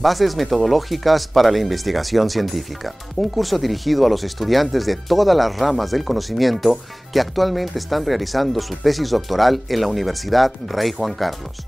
Bases metodológicas para la investigación científica. Un curso dirigido a los estudiantes de todas las ramas del conocimiento que actualmente están realizando su tesis doctoral en la Universidad Rey Juan Carlos.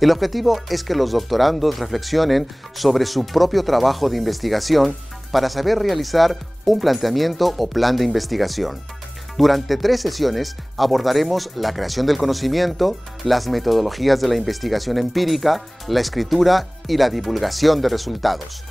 El objetivo es que los doctorandos reflexionen sobre su propio trabajo de investigación para saber realizar un planteamiento o plan de investigación. Durante tres sesiones abordaremos la creación del conocimiento, las metodologías de la investigación empírica, la escritura y la divulgación de resultados.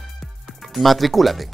Matricúlate.